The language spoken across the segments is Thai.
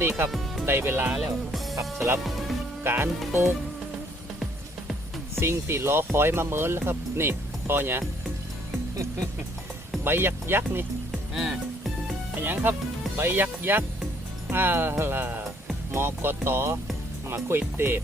อนนี้ครับได้เวลาแล้วครับสำหรับการปลูกสิ่งที่รอคอยมาเมินแล้วครับ นี่พอเนี่ยใบยักษ์ยักษ์นี่อ่าอันยังครับ ใบยักษ์ยักษ์อ่าล่ะมอกตอมะกล้วยเตด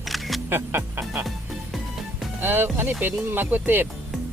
เอ่ออันนี้เป็นมะกล้วยเตด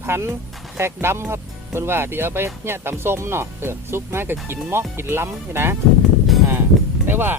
พันธุ์แขกดำครับเป็นว่าที่เอาไปเนี่ยตำส้มเนาะเออซุปมาก็กินเมอกกินล้ำนี่นะอ่าแต่ว่า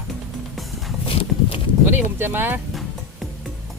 วันนี้ผมจะมา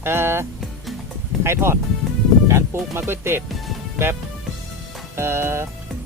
เอ่อถ่ายทอดการปลูกมะกล้วยเตดแบบ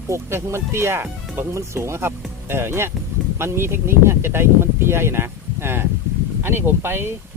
ปลูกแต่ให้มันเตี้ยบ่ให้มันสูงนะครับ เออเนี่ยมันมีเทคนิคเนี่ยจะได้ให้มันเตี้ยอยู่นะอ่าอันนี้ผมไป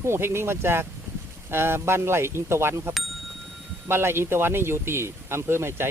หู้เทคนิคมาจากบ้านไหลอิงตะวันครับบ้านไหลอิงตะวันนี่อยู่ที่อำเภอแม่ใจ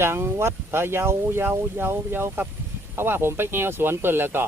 จังหวัดพะเยาเยาเยาเยาครับเพราะว่าผมไปแอวสวนเปิ่นแล้วก็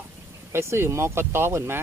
ไปซื้อมอกตอเปิ่นมา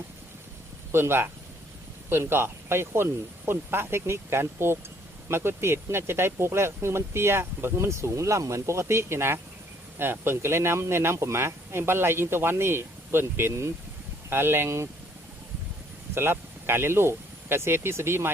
เปิ่นว่าิ่นก็ไปค้นค้นปะเทคนิคการปลูกมันก็ติดน่าจะได้ปลูกแล้วคือมันเตี้ยบ่คือมันสูงล่ำเหมือนปกตินี่นะเออเปิ่นก็เลยนำแนะนำผมมาไอ้บันไลอินทวันนี่เปิ่นเป็นแหล่งสำหรับการเรียนรู้เกษตรทฤษฎีใหม่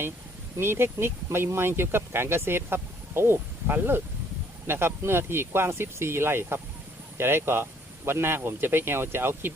มีเทคนิคใหม่ๆเกี่ยวกับการเกษตรครับ โอ้พันเลิศนะครับเนื้อที่กว้าง 14 ไร่ครับ จะได้ก็วันหน้าผมจะไปแอลจะเอาคลิป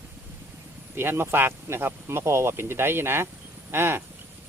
ที่ท่านมาฝากนะครับ มาพอว่าเป็นจะได้นะ อ่า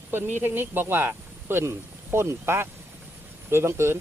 เปิ่นมีเทคนิคบอกว่าเปิ่นพ่นปะโดยบังเอิญ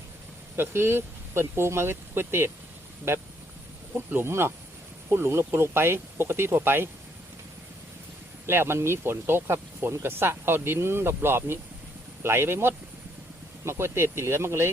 ก็คือเปิ่นปลูกมาก๋วยเตี๋ยวแบบพุดหลุมเนาะพุดหลุมเราปลูกไปปกติทั่วไป แล้วมันมีฝนตกครับ ฝนกระสะเอาดินรอบๆนี้ ไหลไปหมดมาก๋วยเตี๋ยวที่เหลือมันก็เลย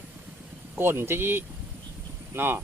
ก้นจะอีเนาะ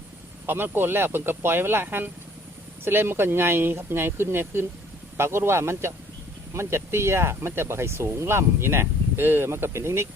พอมันก้นแล้วเปิ่นก็ปล่อยไว้ละฮันเสร็จแล้วมันก็ใหญ่ครับใหญ่ขึ้นใหญ่ขึ้นปรากฏว่ามันจะ มันจะเตี้ย มันจะบ่ให้สูงล่ำนี่แน่เออ มันก็เป็นเทคนิค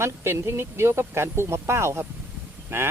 มันเป็นเทคนิคเดียวกับการปลูกมะเป้าครับ นะ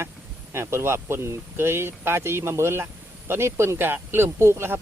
อ่าเปิ่นว่าเปิ่นเคยปลาจะอีมาเมินละ ตอนนี้เปิ่นกะเริ่มปลูกแล้วครับ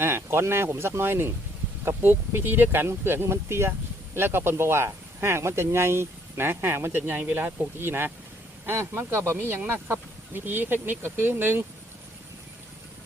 อ่าก่อนหน้าผมสักน้อยหนึ่งกับปลูกวิธีเดียวกันเพื่อให้มันเตี้ย แล้วก็เปิ่นบอกว่าหากมันจะใหญ่นะหากมันจะใหญ่เวลาปลูกจีนะ อ่ามันก็บ่มีอย่างนักครับ วิธีเทคนิคก็คือหนึ่ง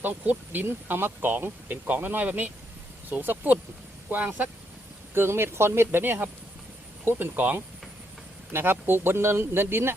ต้องขุดดินเอามากองเป็นกองน้อยๆแบบนี้ สูงสักฟุต กว้างสักเกิงเมตรคอนเมตรแบบนี้ครับขุดเป็นกองนะครับปลูกบนเนินเนินดินนะ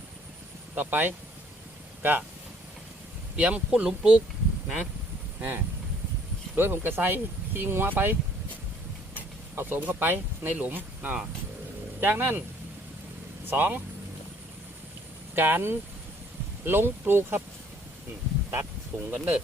ต่อไปก็เตรียมขุดหลุมปลูกนะอ่าโดยผมกระใส่ขี้งัวไปเอาสมเข้าไปในหลุมอ่าจากนั้นสองการลงปลูกครับ ตัดถุงกันเลย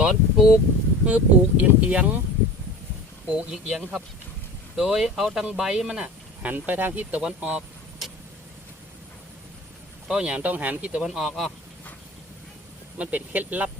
ตอนปลูกคือปลูกเอียงเอียงๆปลูกอีกเอียงครับ โดยเอาดังใบมันอะ หันไปทางทิศตะวันออกก็อย่างต้องหันทิศตะวันออกอะมันเป็นเคล็ดลับ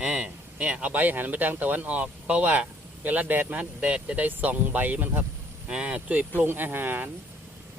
เออเนี่ยเอาใบหันไปทางตะวันออก เพราะว่าเวลาแดดมาแดดจะได้ส่องใบมันครับ อ่าช่วยปรุงอาหาร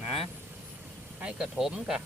นะ ให้กระถมกะ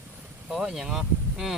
เพราะอย่างอะอืม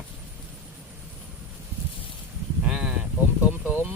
ถมถมถม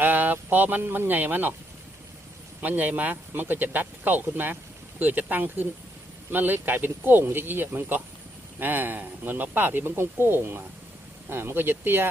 อ่าพอมันมันใหญ่มาเนาะมันใหญ่มา มันก็จะดัดเข้าขึ้นมาเพื่อจะตั้งขึ้น มันเลยกลายเป็นโก้งจะอี้อะมันก็อ่าเหมือนมะพร้าวที่มันโก้งๆอะอ่ามันก็จะเตี้ย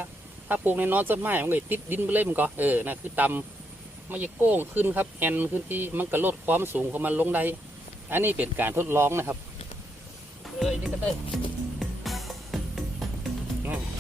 ถ้าปลูกในนอนต้นไม้มันก็ติดดินไปเลยมันก็เออนะคือตำมันจะโก้งขึ้นครับแอนขึ้นที่มันก็ลดความสูงของมันลงได้ อันนี้เป็นการทดลองนะครับเออนี่ก็ได้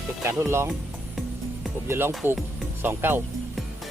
เป็นการทดลอง ผมจะลองปลูกสองเก้า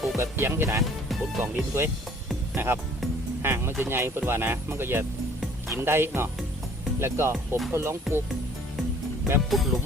ปลูกแบบเอียงที่ไหนปลูกกล่องดินด้วยนะครับห่างมันจะใหญ่เป็นว่านะ มันก็จะกินได้เนาะแล้วก็ผมทดลองปลูกแบบพุดหลุม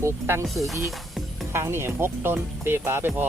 ปลูกตั้งสื่ออีกทางนี่แหมหกต้นเตะปลาไปพอ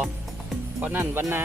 เพราะนั่นวันนา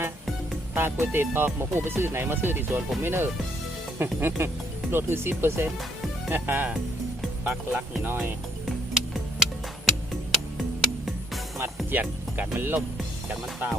ตากวยเตี๋ยวออกมาพูไปซื้อไหนมาซื้อที่สวนผมไม่เนิบลดคือสิบเปอร์เซ็นต์ปักลักนิดหน่อย มัดเจียกกันมันล่มกันมันเต้า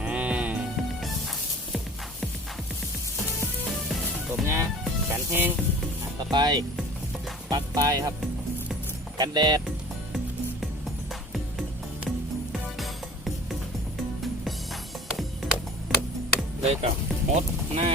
อ่าผมเนี่ยกันแห้งต่อไป ปักไปครับ กันแดดเลยกับมดน้อ่า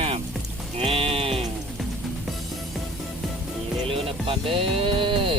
นี่เร็วๆนะก่อนเด้อ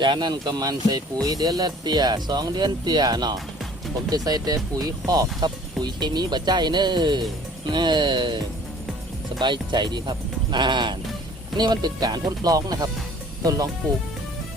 จากนั้นก็มันใส่ปุ๋ยเดือนละเตียสองเดือนเตียเนาะผมจะใส่แต่ปุ๋ยคอกครับปุ๋ยเคมีบะใจเนอเออสบายใจดีครับอ่านี่มันเป็นการทดลองนะครับทดลองปลูก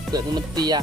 เพื่อให้มันเตีย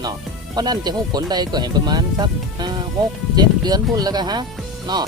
เนาะเพราะนั่นจะหูผลใดก็เห็นประมาณสักอ่าหกเจ็ดเดือนพุ่นแล้วกันฮะเนาะ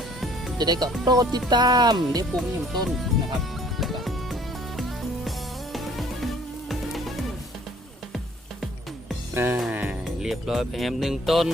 จะได้ก็โปรดติดตามเดี๋ยวปลูกนี่ต้นนะครับ อ่าเรียบร้อยแฮมหนึ่งต้น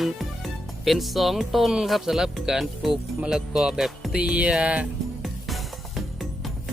เป็นสองต้นครับสำหรับการปลูกมะละกอแบบเตี้ย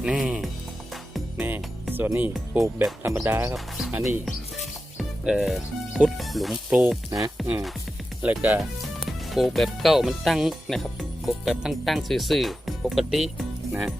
นี่นี่ส่วนนี้ปลูกแบบธรรมดาครับอันนี้เอ่อพุดหลุมปลูกนะอืมแล้วก็ปลูกแบบเก้ามันตั้งนะครับปลูกแบบตั้งตั้งซื่อๆปกตินะ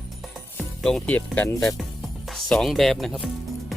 ตรงเทียบกันแบบสองแบบนะครับ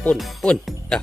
ปุ่นปุ่นอะ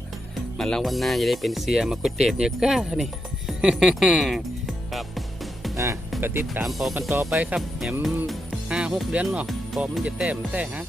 มาแล้ววันหน้าจะได้เป็นเสียมาคุเตดเนี่ยก้านี่ ครับอะก็ติดตามพอกันต่อไปครับแหมห้าหกเดือนเนาะพอมันจะแต้มแต่ฮะ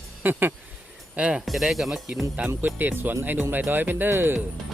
เออจะได้ก็มากินตามก๋วยเตี๋ยวสวนไอ้ดุงไรดอยเป็นเด้อ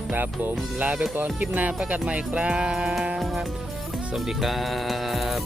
ครับผมลาไปก่อนคลิปหน้าประกันใหม่ครับ สวัสดีครับ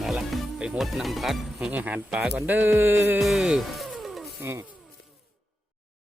นั่นละไปหดน้ำพักอาหารปลาก่อนเด้อ